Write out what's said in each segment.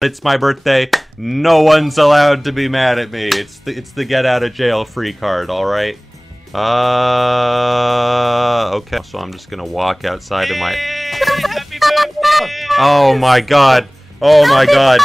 It's my birthday. No one's allowed to be mad at me. It's the it's the get out of jail free card, all right? Uh okay. So I'm just going to walk outside of my Oh my god. Oh my god.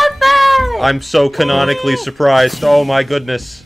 I'm so canonically surprised. Oh my goodness.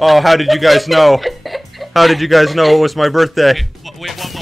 Oh, how did you guys know? How did you guys know it was my birthday? Wait, wait, one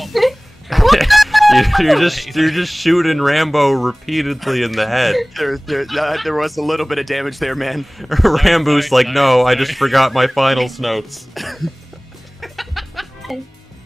more. You're just you're just shooting Ranboo repeatedly in the head. There, there, uh, there was a little bit of damage there, man. Ranboo's sorry, like, no, I just forgot my finals notes.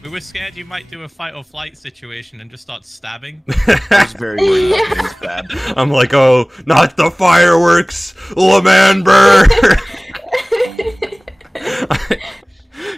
We were scared you might do a fight or flight situation and just start stabbing. I was very worried about things bad. I'm like, oh, not the fireworks, Lamander.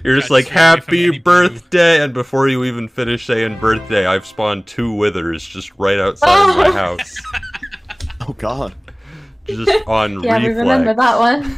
You're just like, straight away from happy any blue. birthday, and before you even finish saying birthday, I've spawned two withers just right outside of my Oh. house, Oh God. just on Yeah, we remember that one.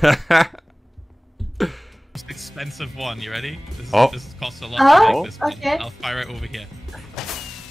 Most expensive one. You ready? This, is, Oh. this costs a lot Oh, to make one. okay. I'll fire it over here.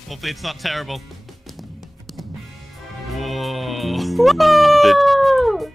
Hopefully it's not terrible. Whoa. Whoa!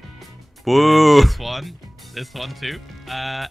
Woo! This one. This one too. Uh.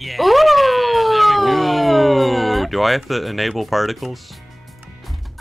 Yeah. There we go. Ooh, do I have to enable particles?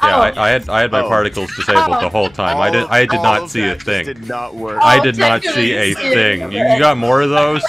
Oh. Yeah, I, I had I had my Oh. particles disabled the whole time. I did I did not see a thing. Did not work. I Oh, did not see a thing. You, you got more of those?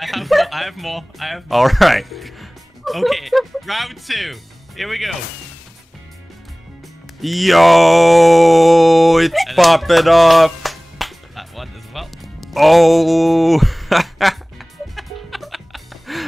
I have more. I have more. I have more. All right. Okay. Round two. Here we go. Yo, it's popping off. That one as well. Oh.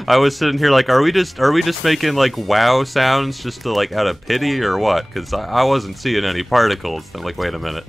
I was sitting here like, are we just are we just making like wow sounds just to like out of pity or what? Because I, I wasn't seeing any particles. I'm like, wait a minute.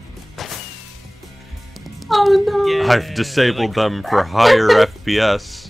Oh no. Yeah. I've disabled like- them for higher FPS.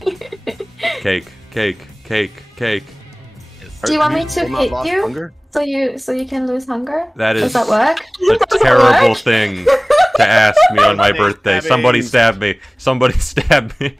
Cake, cake, cake, cake. Yes. Do you want me to hit you? Hunger? So you so you can lose hunger? That Does that work? a Does terrible work? thing to ask me on my Birthday birthday. Somebody stabbing. stab me. Somebody stab me.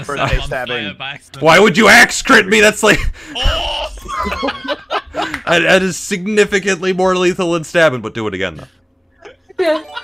I don't want to Birthday set on stabbing. fire by. Why would you axe crit me? That's like Oh! that that is significantly more lethal than stabbing. But do it again though. Yeah.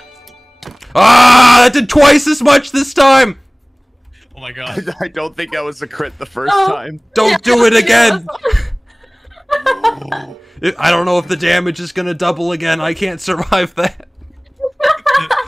Ah, that did twice as much this time. oh my god. I don't think that was a crit the first Oh. time. Don't do it again. I don't know if the damage is gonna double again. I can't survive that.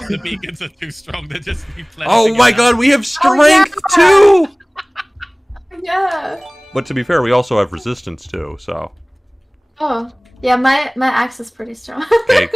The, the beacons are too strong. They just keep Oh my god, we have oh, strength Oh, yeah. too. yeah. But to be fair, we also have resistance too. So Oh. Yeah, my my axe is pretty strong. cake,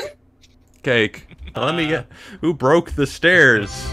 cake. Let me get. Who broke the stairs?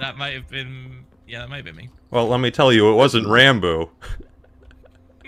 That might have been. Yeah, that might have been me. Well, let me tell you, it wasn't Ranboo.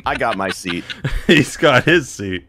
I got my seat. He's got his seat.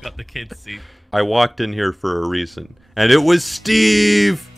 Got the kids seat. I walked in here for a reason, and it was Steve.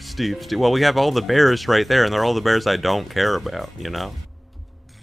Steve, Steve. Well, we have all the bears right there, and they're all the bears I don't care about. You know.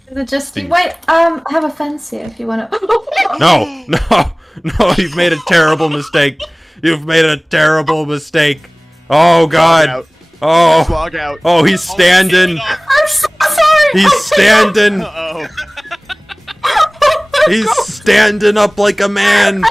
Is it just Steve. wait? Um, I have a fence here if you want to. No, no, no! You've made a terrible mistake. You've made a terrible mistake. Oh God. Oh. Log out. Oh, he's standing. I'm so sorry. He's standing. Uh-oh. He's standing up like a man.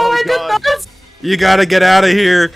No, I did God. not. You gotta get out of here.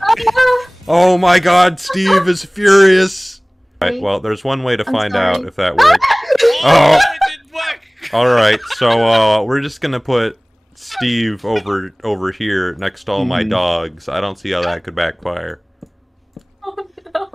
Ah. Oh my god, Steve is furious. Alright, well, there's one way to I'm find sorry. out if that works. Oh, Oh. it didn't work. Alright, so uh we're just gonna put Steve over over here next to all my Hmm. dogs. I don't see how that could backfire. Oh, no.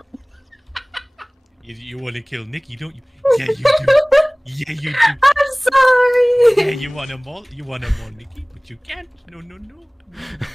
You, you want to kill Niki, don't you? Yeah, you do. Yeah, you do. I'm sorry. Yeah, you want to more. You want to more Niki, but you can't. No, no, no.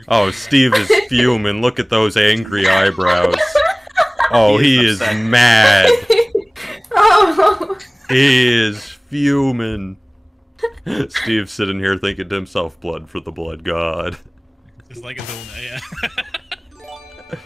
oh, Steve is fuming. Look at those angry eyebrows. Oh, He he is is mad. oh. He is fuming. Steve's sitting here thinking to himself, blood for the blood god. Just like his own. Yeah.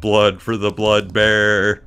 Blood for the blood bear.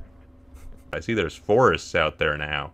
I see there's forests out there now.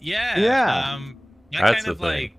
yeah. Yeah. Um, that That's kind the of thing. like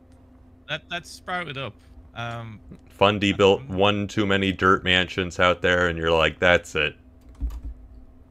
that. That sprouted up. Um, Fundy built one too many dirt mansions out there, and you're like, that's it.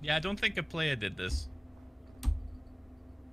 yeah, I don't think a player did this.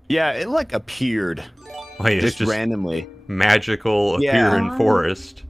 Yeah, it like appeared Wait, just, it's just randomly. magical Yeah. appearing forest.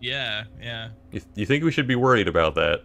Yeah, yeah. You, you think we should be worried about that?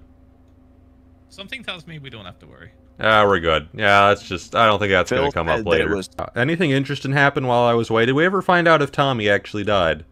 Something tells me we don't have to worry. Ah, we're good. Yeah, that's just. I don't think that's Phil gonna come up later. was- Uh, anything interesting happened while I was away? Did we ever find out if Tommy actually died?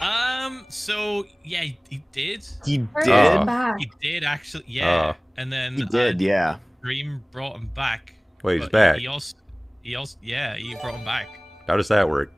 Um. So yeah, he, he did. He did. Uh. He did actually. Yeah. Uh. and then He did. uh, Yeah. Dream brought him back. Wait, he's back. He also, he also, yeah, he brought him back. How does that work?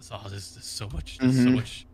So oh, there's, there's so much, there's so Mhm. much.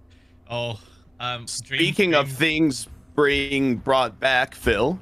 Oh, um. Dream- Speaking of things being brought back, Phil.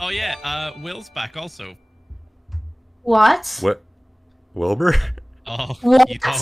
Oh yeah, uh, Will's back also. What? What? Wilbur? Oh, What? you know.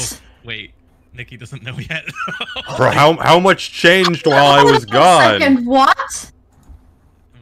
Wait, Niki doesn't know yet. Bro, how how much changed while I was Hold on a gone? Second, what?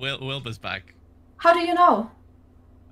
Will Wilbur's back. How do you know?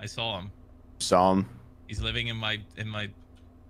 I saw him. Saw him. He's living in my in my.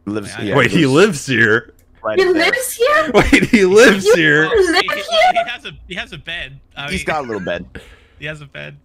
Lives. Yeah, yeah, Wait, he lives here. right He there. lives here? Wait, he lives You- here. Well, he, live he- well, he has a he has a bed. I He's mean, got a little bed. he has a bed.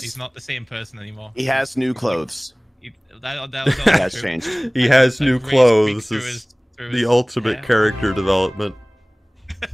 He's not the same person anymore. He has new clothes. He, that, that was has changed. He has new clothes. through his- through the his ultimate hair. character development.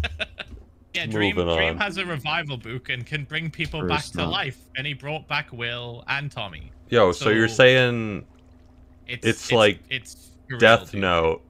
Yeah, Dream, Dream has a revival book and can bring people back to not. life, and he brought back Will and Tommy. Yo, so, you're saying It's It's like it's Death. Note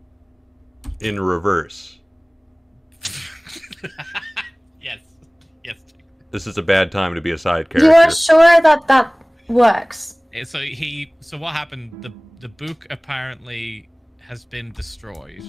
in reverse? yes, yes. This is a bad time to be a side character. You are sure that that works? Eh, So he, so what happened? The the book apparently has been destroyed,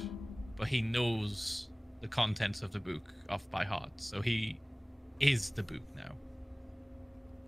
but he knows the contents of the book off by heart. So he is the book now.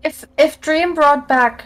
If if Dream brought back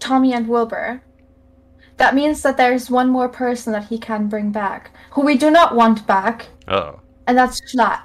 Tommy and Wilbur, that means that there's one more person that he can bring back, who we do not want back, Oh, and that's Schlatt.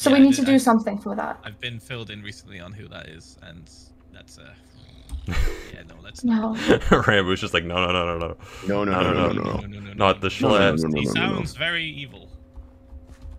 So Yeah, we need did- to do I- something for that. I've been filled in recently on who that is, and that's uh, yeah, no, let's not. No. Ranboo's just like no, no, no, no, no. No, no, no, no, no, no. Not the No, no, Schlatt. no, no, He no, no, no. sounds very evil.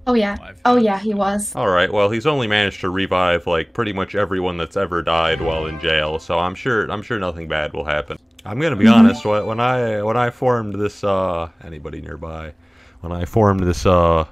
Oh yeah. Oh yeah, he was. All right. Well, he's only managed to revive like pretty much everyone that's ever died while in jail, so I'm sure I'm sure nothing bad will happen. I'm gonna be Mhm. honest. When I when I formed this, uh, anybody nearby, when I formed this, uh,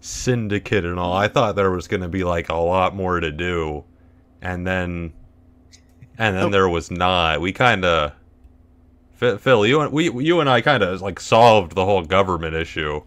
syndicate and all, I thought there was gonna be like a lot more to do, and then, and then there was not. We kind of. Phil, you and we, you and I kind of like solved the whole government issue.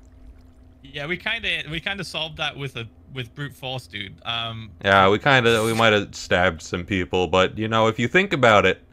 Yeah, we kind of we kind of solved that with a with brute force, dude. Um, Yeah, we kind of we might have stabbed some people, but you know, if you think about it,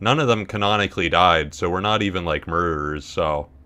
none of them canonically died, so we're not even like murderers. So true.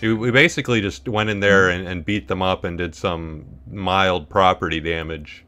We, we basically just went in there and, and beat them up and did some mild property damage.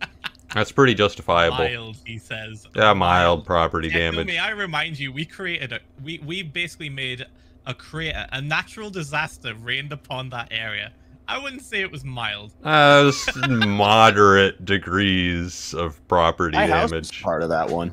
That's pretty justifiable. Mild, he says. Yeah, mild property Yeah, damage. May I remind you, we created a we we basically made a crater, a natural disaster rained upon that area. I wouldn't say it was mild. Uh, s- moderate degrees of property My house was damage. part of that one.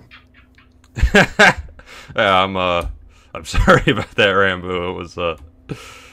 yeah, I'm uh, I'm sorry about that, Ranboo. It was uh,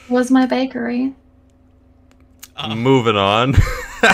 Was my bakery. Uh, moving on.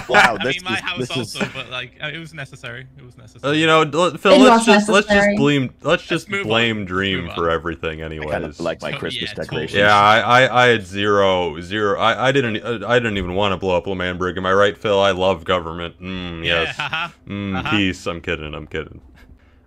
Wow, I this mean, my is- house this is- also, but like uh, it was necessary. It was Uh, necessary. you know, Phil, It let's was just let's just blame let's just move on. blame Let's Dream for on. everything, I kind of like my To- Christmas yeah, totally. decorations. yeah, I, I I had zero zero. I I didn't uh, I didn't even want to blow up L'Manberg. Am I right, Phil? I love government. Mm, yeah, yes. haha. Mm, Uh-huh. peace. I'm kidding. I'm kidding.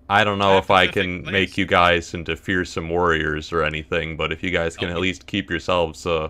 I don't know if I can Pacific make you guys into fearsome warriors or anything, but if you guys can Oh, at least keep yourselves uh,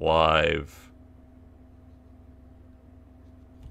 alive.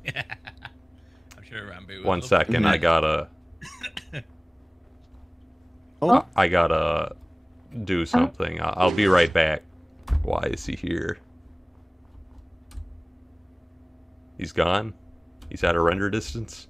I'm sure Ranboo. would One love second. I gotta. Oh. I gotta do something. I- I'll be right back. Why is he here? He's gone? He's at a render distance?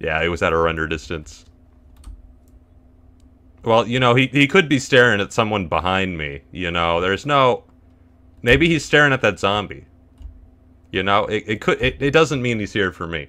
Yeah, he was at a render distance. Well, you know, he, he could be staring at someone behind me. You know, there's no. Maybe he's staring at that zombie. You know, it, it could. It, it doesn't mean he's here for me.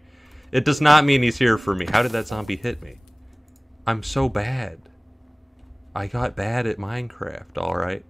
It does not mean he's here for me. How did that zombie hit me? I'm so bad. I got bad at Minecraft, alright?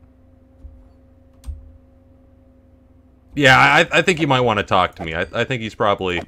Yeah, I, I think you might want to talk to me. I, I think he's probably...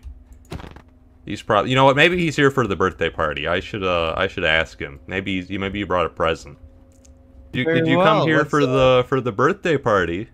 He's probably. You know what? Maybe he's here for the birthday party. I should. Uh, I should ask him. Maybe he's. Maybe he brought a present. You, did you well, come here let's, for uh, the for the birthday party?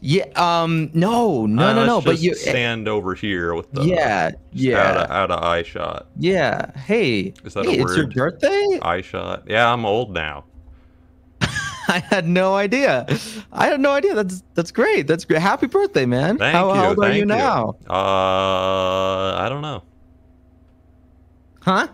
Yeah. Um. No. No. Uh, no. No. let's But just you. stand over here with the yeah. Yeah. out Yeah. of, out of eye shot. Yeah. Hey. Is that hey, a it's your birthday? Eye shot. Yeah, I'm old now. I had no idea. I had no idea. That's that's great. That's great. Happy birthday, man. Thank how, you. how old thank are you now? Uh, I don't know. Huh?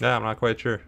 Yeah, I'm not quite sure.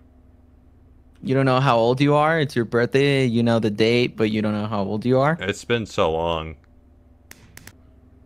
You don't know how old you are? It's your birthday. You know the date, but you don't know how old you are. It's been so long.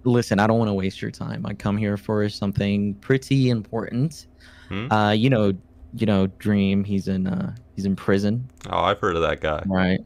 Listen, I don't want to waste your time. I come here for something pretty important. Hmm? Uh, you know, you know, Dream. He's in uh, he's in prison, Oh, I've heard of that guy. right?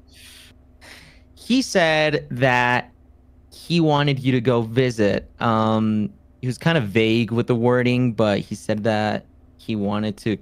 He said that he wanted you to go visit. Um, he was kind of vague with the wording, but he said that he wanted to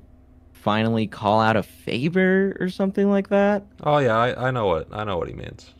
finally call out a favor or something like that. Oh yeah, I, I know what I know what he means.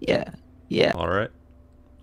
Yeah, yeah. All right.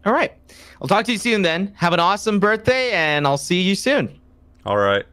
All right. I'll talk to you soon then. Have an awesome birthday, and I'll see you soon. All right.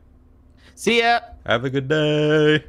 See ya. Have a good day.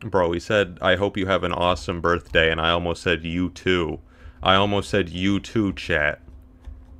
Bro, he said, I hope you have an awesome birthday, and I almost said you too. I almost said you too, chat.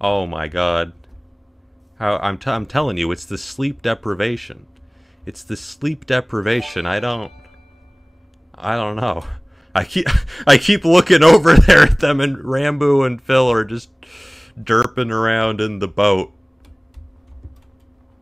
Oh my god. How I'm, t- I'm telling you, it's the sleep deprivation. It's the sleep deprivation. I don't. I don't know. I keep I keep looking over there at them, and Ranboo and Phil are just derping around in the boat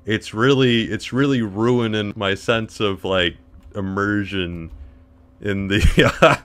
it's really it's really ruining my sense of like immersion in the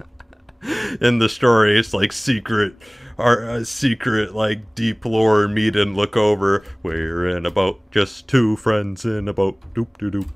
in the story. It's like secret our uh, secret like deep lore meet and look over. We're in a boat just two friends in a boat. Doop doop doop.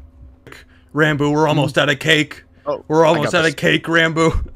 Ranboo we're almost out of cake. Oh, we're almost out this. of cake Ranboo.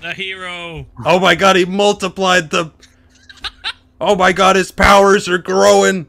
The hero. oh my god he multiplied the oh my god his powers are growing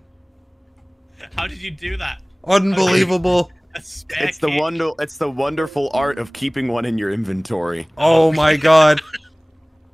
How did you do that? unbelievable A It's the wonder. It's the wonderful art of keeping one in your inventory. Oh my god.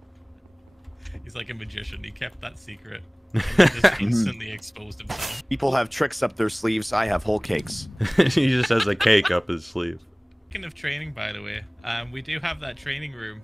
He's like a magician. He kept that secret. And just instantly exposed himself. People have tricks up their sleeves. I have whole cakes. he just has a cake up his sleeve. Speaking of training, by the way, um, we do have that training room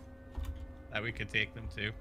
that we could take them to.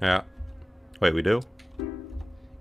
Yeah. Wait, we do?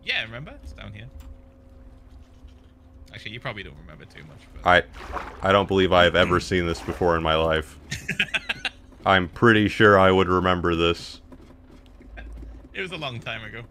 Yeah, remember? It's down here. Actually, you probably don't remember too much. But... I I don't believe I have ever seen this before in my life. I'm pretty sure I would remember this. It was a long time ago.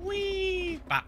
Wee! Bop.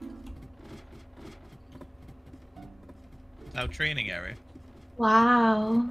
Our training area. Wow.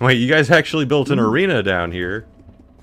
Wait, you guys actually built an mm. arena down here?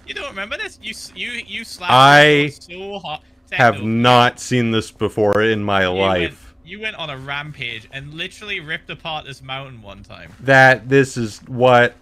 You don't remember this? You you you slapped I so hot. Have not seen this before in my you life. Went, you went on a rampage and literally ripped apart this mountain one time. That this is what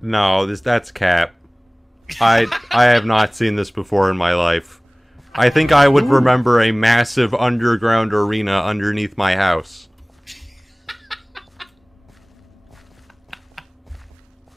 No, this that's cap. I I have not seen this before in my life. I think I would remember a massive underground arena underneath my house.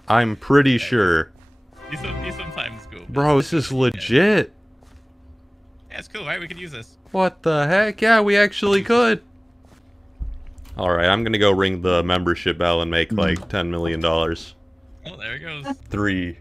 I'm pretty sure. You, some, you sometimes go. Bro, this is legit. Yeah, it's cool, right? We could use this. What the heck? Yeah, we actually could. Alright, I'm gonna go ring the membership bell and make like mm. $10 million. Oh, there it goes. Three,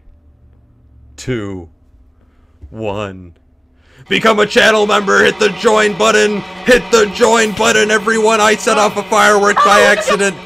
two, one. Become a channel member, hit the join button! Hit the join button, everyone! I set off a firework by accident!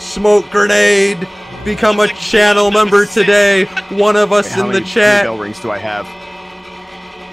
Smoke grenade! Become a channel member today! One of us How in the many- How chat! many bell rings do I have?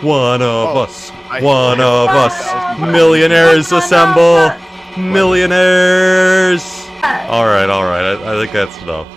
One of Oh, us! I- One of us! Millionaires assemble! Millionaires! Alright, alright, I, I think that's enough.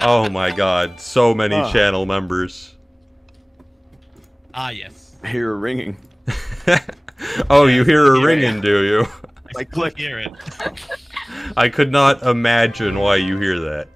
Oh my god, so many Ah. channel members. Ah, yes. I hear a ringing. oh, you hear a Yeah. ringing, do you? I Like, click. hear it. I could not imagine why you hear that.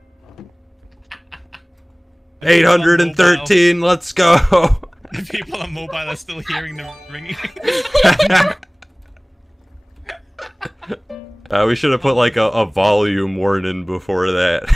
813, let's go! The people on mobile are still hearing the ringing. uh, we should have put like a, a volume warning before that.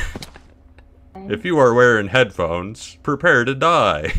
if you are wearing headphones, prepare to die.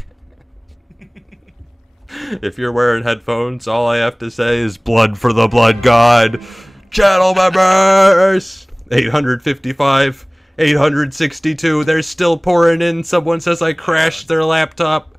if you're wearing headphones, all I have to say is blood for the blood god. Channel members! 855, 862, they're still pouring in. Someone says I crashed their laptop.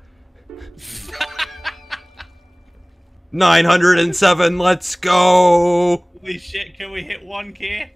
907, let's go! Holy shit, can we hit 1k?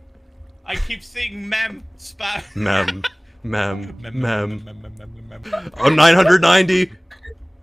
I keep seeing mem spam. Mem, mem, Mem, mem. mem, mem, mem, mem, mem. Oh, 990!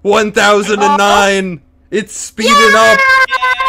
1009! It's speeding up!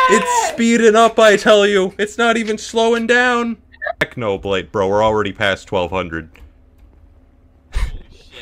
It's speeding up, I tell you! It's not even slowing down! Technoblade, bro, we're already past 1200.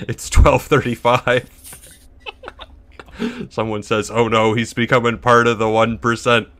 It's 1235. Someone says, oh no, he's becoming part of the 1%. percent."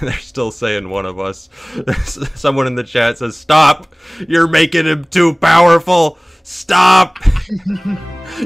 They're still saying one of us. Someone in the chat says, stop! You're making him too powerful! Stop!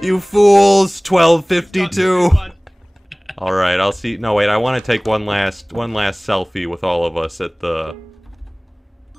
you fools! 1252! All right, I'll see. No, wait. I want to take one last, one last selfie with all of us at the,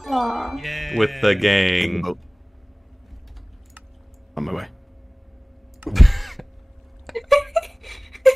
Aw. With the gang. On my way.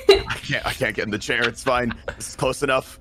I can't. I can't get in the chair. It's fine. This is close enough.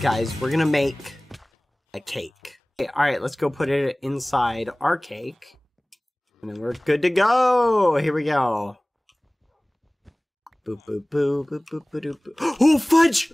Guys, we're gonna make a cake. Okay, all right, let's go put it inside our cake, and then we're good to go. Here we go. Boop boop boop boop boop boop boop. Oh fudge!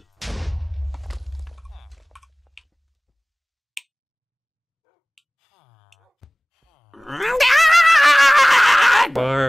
sidebar.